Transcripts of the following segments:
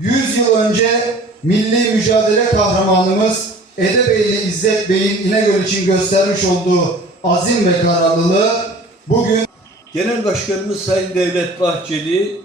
100 yıl önce milli mücadele kahramanımız Edebeyli İzzet Bey'in İnegöl için göstermiş olduğu azim ve kararlılığı bugün Genel Başkanımız Sayın Devlet Bahçeli,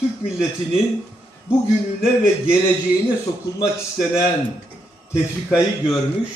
Türk milletinin bugününe ve geleceğine sokulmak istenen tefrikayı görmüş,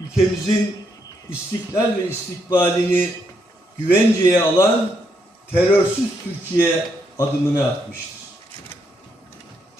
ülkemizin istiklal ve istikbalini güvenceye alan terörsüz Türkiye adımını atmıştır.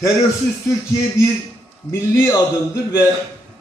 Terörsüz Türkiye bir milli adımdır ve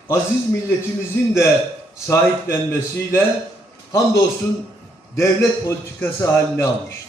aziz milletimizin de sahiplenmesiyle hamdolsun devlet politikası haline almıştır.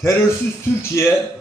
Terörsüz Türkiye,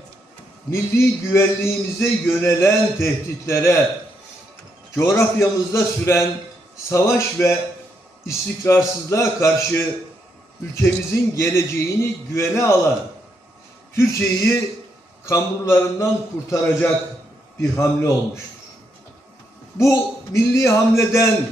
milli güvenliğimize yönelen tehditlere, coğrafyamızda süren savaş ve istikrarsızlığa karşı ülkemizin geleceğini güvene alan, Türkiye'yi kamburlarından kurtaracak bir hamle olmuştur. Bu milli hamleden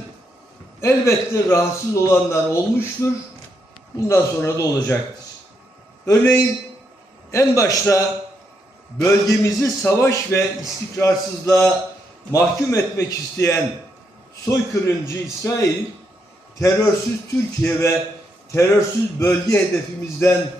elbette rahatsız olanlar olmuştur. Bundan sonra da olacaktır. Örneğin en başta bölgemizi savaş ve istikrarsızlığa mahkum etmek isteyen soykırımcı İsrail, terörsüz Türkiye ve terörsüz bölge hedefimizden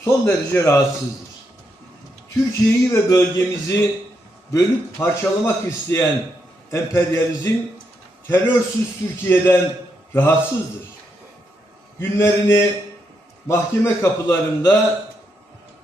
son derece rahatsızdır. Türkiye'yi ve bölgemizi bölüp parçalamak isteyen emperyalizm terörsüz Türkiye'den rahatsızdır. Günlerini mahkeme kapılarında,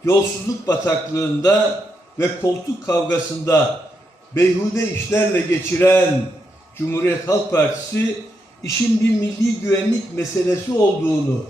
yolsuzluk bataklığında ve koltuk kavgasında beyhude işlerle geçiren Cumhuriyet Halk Partisi işin bir milli güvenlik meselesi olduğunu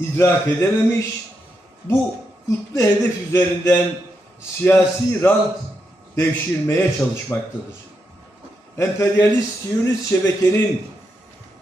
idrak edememiş, bu kutlu hedef üzerinden siyasi rant devşirmeye çalışmaktadır. Emperyalist Siyonist şebekenin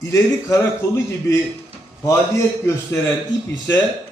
ileri karakolu gibi faaliyet gösteren ip ise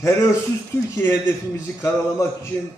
terörsüz Türkiye hedefimizi karalamak için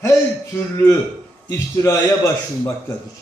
her türlü iftiraya başvurmaktadır.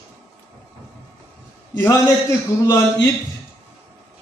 İhanetle kurulan ip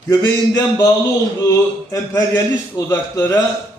göbeğinden bağlı olduğu emperyalist odaklara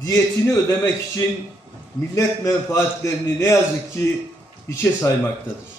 diyetini ödemek için millet menfaatlerini ne yazık ki içe saymaktadır.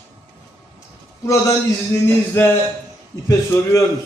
Buradan izninizle ipe soruyoruz.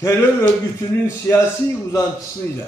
Terör örgütünün siyasi uzantısıyla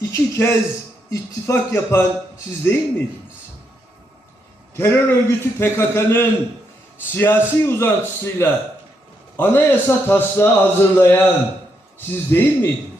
iki kez ittifak yapan siz değil miydiniz? Terör örgütü PKK'nın siyasi uzantısıyla anayasa taslağı hazırlayan siz değil miydiniz?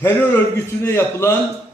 Terör örgütüne yapılan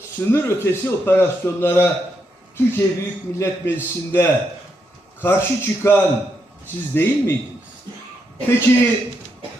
sınır ötesi operasyonlara Türkiye Büyük Millet Meclisi'nde karşı çıkan siz değil miydiniz? Peki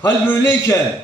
hal böyleyken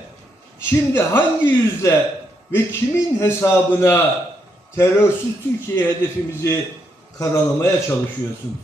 şimdi hangi yüzde ve kimin hesabına terörsüz Türkiye hedefimizi karalamaya çalışıyorsunuz?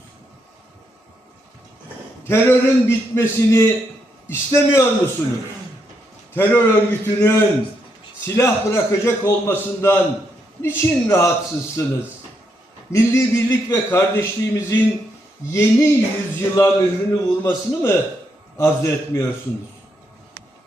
Terörün bitmesini istemiyor musunuz? Terör örgütünün silah bırakacak olmasından niçin rahatsızsınız? Milli birlik ve kardeşliğimizin yeni yüzyıla mührünü vurmasını mı arzu etmiyorsunuz?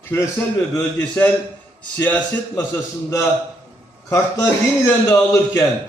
Küresel ve bölgesel siyaset masasında kartlar yeniden dağılırken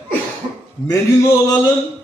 menü mü olalım,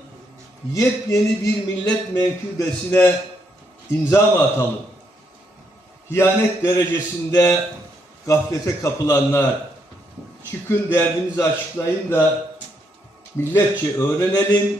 yepyeni bir millet menkıbesine imza mı atalım? Hiyanet derecesinde gaflete kapılanlar, çıkın derdinizi açıklayın da milletçe öğrenelim,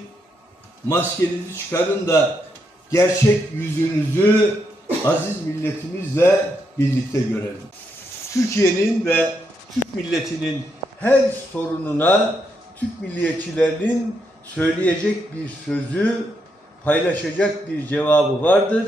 maskenizi çıkarın da gerçek yüzünüzü aziz milletimizle birlikte görelim. Türkiye'nin ve Türk milletinin her sorununa Türk milliyetçilerinin söyleyecek bir sözü, paylaşacak bir cevabı vardır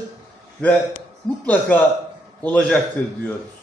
ve mutlaka olacaktır diyoruz.